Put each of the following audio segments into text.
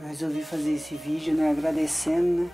resolvi fazer esse vídeo, né, agradecendo, né,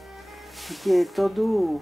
porque todo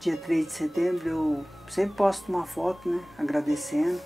dia 3 de setembro eu sempre posto uma foto, né, agradecendo,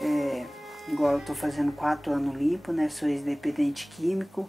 é, igual eu tô fazendo 4 anos limpo, né, sou ex-dependente químico,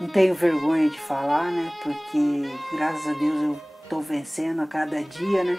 não tenho vergonha de falar, né, porque graças a Deus eu tô vencendo a cada dia, né,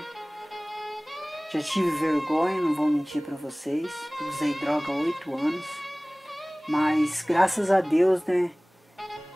já tive vergonha, não vou mentir para vocês, usei droga há 8 anos, mas graças a Deus, né,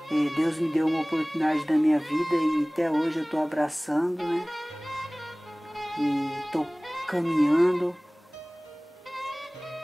Deus me deu uma oportunidade na minha vida e até hoje eu estou abraçando, né? E estou caminhando,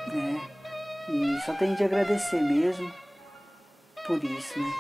né? E só tenho de agradecer mesmo por isso, né?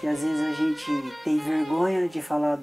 Que às vezes a gente tem vergonha de falar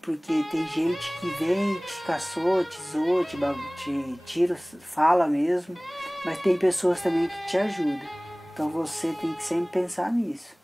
porque tem gente que vem, te caçou, te zoou, te, te tira, fala mesmo, mas tem pessoas também que te ajudam. Então você tem que sempre pensar nisso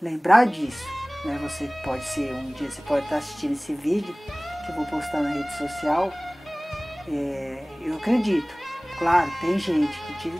lembrar disso. Né? Você pode ser, um dia você pode estar assistindo esse vídeo que eu vou postar na rede social. É, eu acredito. Claro, tem gente que te.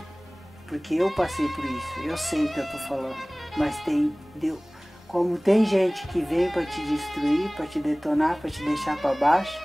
Porque eu passei por isso, eu sei que eu estou falando. Mas tem. Deu, como tem gente que vem para te destruir, para te detonar, para te deixar para baixo,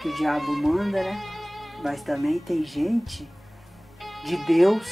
que o diabo manda, né? Mas também tem gente de Deus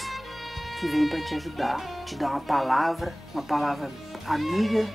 que vem para te ajudar, te dar uma palavra, uma palavra amiga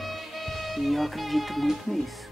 e eu acredito muito nisso.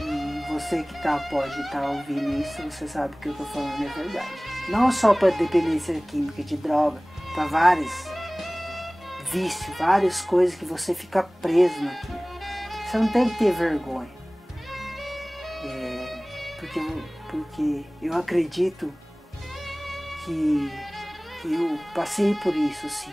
E você que tá, pode estar tá ouvindo isso, você sabe que eu estou falando é verdade. Não só para dependência química de droga, para vários vícios, várias coisas que você fica preso naquilo. Você não tem que ter vergonha. É, porque, porque eu acredito que eu passei por isso sim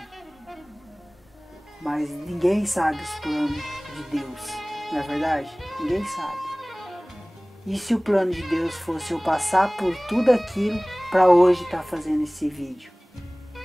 mas ninguém sabe os planos de Deus, não é verdade? Ninguém sabe. E se o plano de Deus fosse eu passar por tudo aquilo para hoje estar tá fazendo esse vídeo?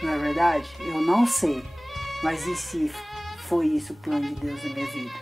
Não é verdade? Eu não sei. Mas e se foi isso o plano de Deus na minha vida?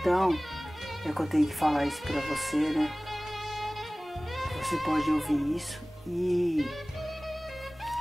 Então, é que eu tenho que falar isso para você, né? Você pode ouvir isso e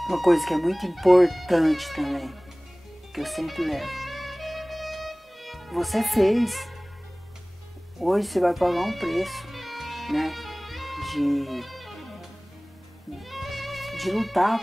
uma coisa que é muito importante também que eu sempre levo. Você fez. Hoje você vai pagar um preço, né? De, de lutar.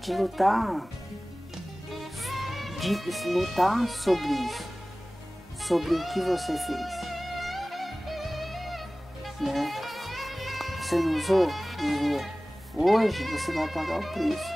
De lutar. De lutar sobre isso. Sobre o que você fez. Né? Você não usou? Usou. Hoje você vai pagar o preço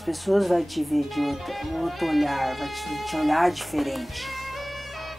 pessoas vão te ver de outro, outro olhar, vai te, te olhar diferente.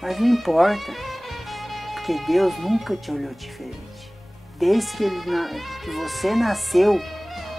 Mas não importa, porque Deus nunca te olhou diferente. Desde que, ele, que você nasceu,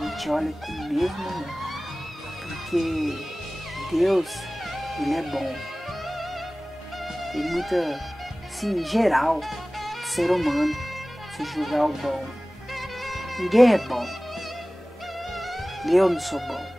Ele te olha com o mesmo olhar. Porque Deus, Ele é bom. Tem muita, sim, geral, ser humano, se julgar o bom. Ninguém é bom. Eu não sou bom.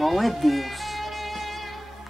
Bom é Deus.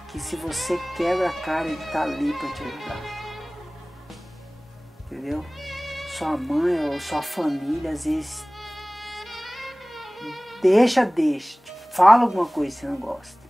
Que se você quebra a cara, Ele está ali para te ajudar. Entendeu? Sua mãe ou sua família, às vezes, deixa, deixa. Fala alguma coisa que você não gosta.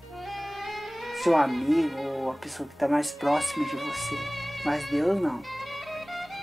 Seu amigo ou a pessoa que está mais próxima de você. Mas Deus não.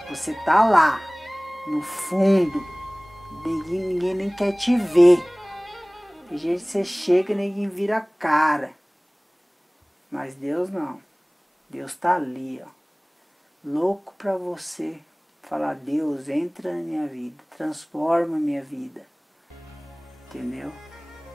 Você tá lá, no fundo. Ninguém, ninguém nem quer te ver. Tem gente que você chega e ninguém vira a cara. Mas Deus não. Deus tá ali, ó. Louco para você falar, Deus, entra na minha vida, transforma a minha vida. Entendeu?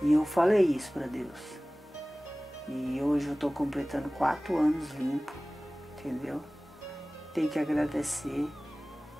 E eu falei isso para Deus. E hoje eu tô completando quatro anos limpo, entendeu? Tem que agradecer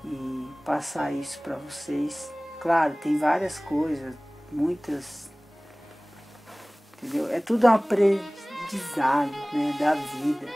e passar isso para vocês. Claro, tem várias coisas, muitas entendeu? É tudo um aprendizado, né, da vida.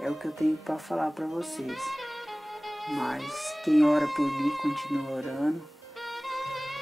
É o que eu tenho para falar para vocês. Mas quem ora por mim continua orando,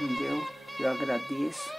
entendeu? Eu agradeço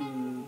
e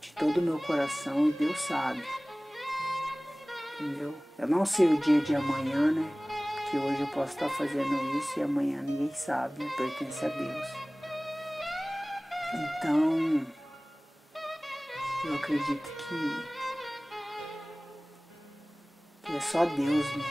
de todo o meu coração e Deus sabe, entendeu? Eu não sei o dia de amanhã, né? Que hoje eu posso estar fazendo isso e amanhã ninguém sabe, né? pertence a Deus. Então Eu acredito que, que é só Deus mesmo.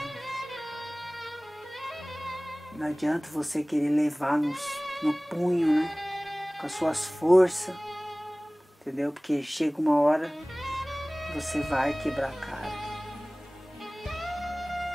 Não adianta você querer levar nos, no punho, né? Com as suas forças. Entendeu? Porque chega uma hora você vai quebrar a cara.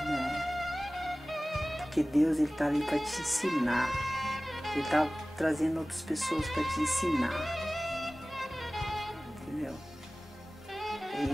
Né? Porque Deus ele tá ali para te ensinar. Ele tá trazendo outras pessoas para te ensinar.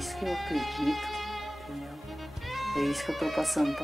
Isso que eu acredito. Entendeu? É isso que eu tô passando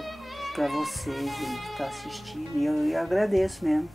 para vocês que tá assistindo. E eu, eu agradeço mesmo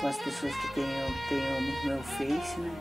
para as pessoas que tem no meu Face, né?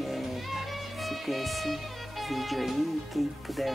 É, se tem esse vídeo aí, quem puder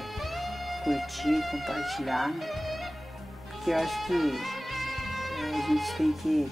curtir, compartilhar, né? Porque eu acho que é, a gente tem que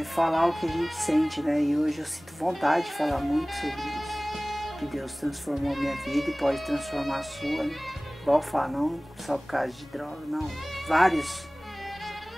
é, falar o que a gente sente, né? E hoje eu sinto vontade de falar muito sobre isso. Que Deus transformou a minha vida e pode transformar a sua, né? Igual falar, não só por causa de droga, não. Vários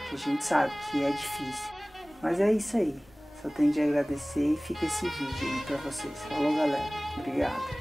que a gente sabe que é difícil. Mas é isso aí. Só tenho de agradecer e fica esse vídeo aí pra vocês. Falou galera. Obrigado.